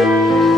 Música